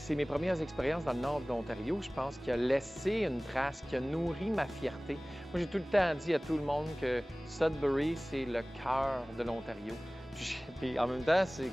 c'est mes premières expériences dans le nord de l'Ontario, je pense, qui a laissé une trace, qui a nourri ma fierté. Moi, j'ai tout le temps dit à tout le monde que Sudbury, c'est le cœur de l'Ontario. Puis en même temps, c'est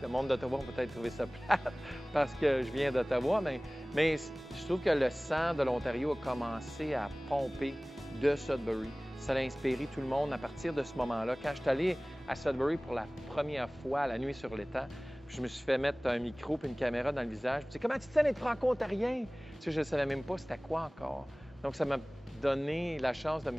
le monde d'Ottawa va peut-être trouver ça plate parce que je viens d'Ottawa, mais, mais je trouve que le sang de l'Ontario a commencé à pomper de Sudbury. Ça a inspiré tout le monde à partir de ce moment-là. Quand je suis allé à Sudbury pour la première fois, la nuit sur l'étang, je me suis fait mettre un micro et une caméra dans le visage. C'est comment tu te sens d'être franco-ontarien? Tu sais, je ne savais même pas c'était quoi encore. Donc, ça m'a donné la chance de me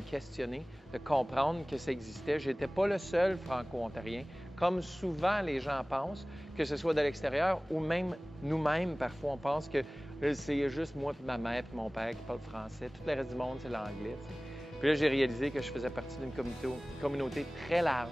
questionner, de comprendre que ça existait. Je n'étais pas le seul franco-ontarien, comme souvent les gens pensent, que ce soit de l'extérieur ou même nous-mêmes, parfois, on pense que c'est juste moi, puis ma mère, puis mon père qui parle français. Tout le reste du monde, c'est l'anglais. Puis là, j'ai réalisé que je faisais partie d'une communauté, très large,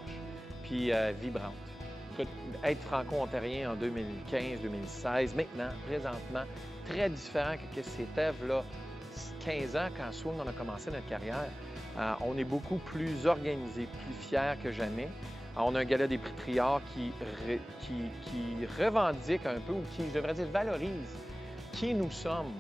puis euh, vibrante être franco-ontarien en 2015-2016, maintenant, présentement, très différent que ce c'était là 15 ans quand Swing on a commencé notre carrière. Euh, on est beaucoup plus organisé, plus fier que jamais. Euh, on a un gala des prix Triard qui, revendique un peu, ou qui, je devrais dire, valorise qui nous sommes,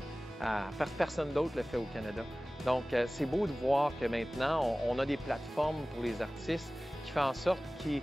euh, que personne d'autre le fait au Canada. Donc, c'est beau de voir que maintenant, on, a des plateformes pour les artistes qui font en sorte qu'ils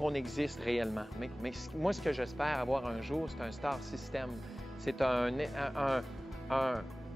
qu'on existe réellement. Mais, moi, ce que j'espère avoir un jour, c'est un star system. C'est un,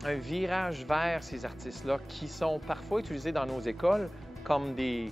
virage vers ces artistes-là qui sont parfois utilisés dans nos écoles comme des,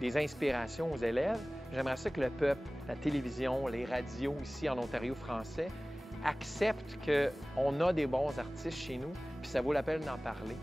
des inspirations aux élèves. J'aimerais ça que le peuple, la télévision, les radios ici en Ontario français acceptent qu'on a des bons artistes chez nous, puis ça vaut la peine d'en parler.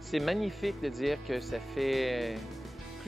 C'est magnifique de dire que ça fait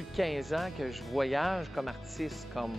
plus de 15 ans que je voyage comme artiste, comme,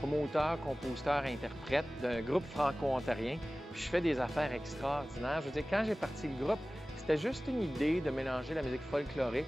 comme auteur, compositeur, interprète d'un groupe franco-ontarien. je fais des affaires extraordinaires. Je veux dire, quand j'ai parti le groupe, c'était juste une idée de mélanger la musique folklorique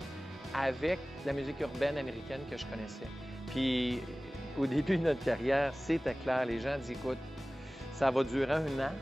avec la musique urbaine américaine que je connaissais. Puis au début de notre carrière, c'était clair. Les gens disent, écoute, ça va durer un an.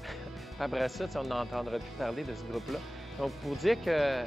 Après ça, on n'entendra plus parler de ce groupe-là. Donc, pour dire que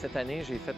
cette année, j'ai fait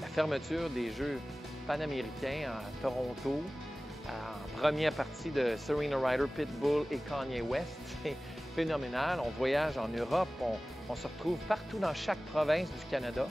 la fermeture des Jeux panaméricains à Toronto, en première partie de Serena Ryder, Pitbull et Kanye West. C'est phénoménal. On voyage en Europe, on, se retrouve partout dans chaque province du Canada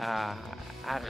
à,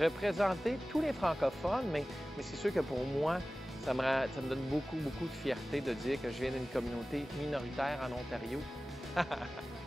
représenter tous les francophones, mais, c'est sûr que pour moi, ça me, ça me, donne beaucoup, beaucoup de fierté de dire que je viens d'une communauté minoritaire en Ontario.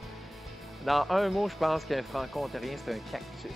Dans un mot, je pense qu'un franco-ontarien, c'est un cactus.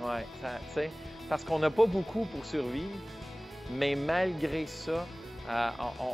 Oui, tu sais, parce qu'on n'a pas beaucoup pour survivre, mais malgré ça, euh,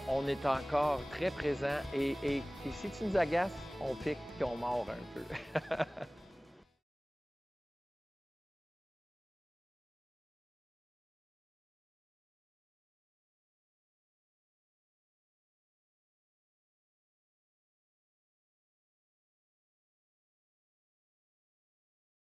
on, est encore très présent et, et, et si tu nous agaces, on pique et on mord un peu.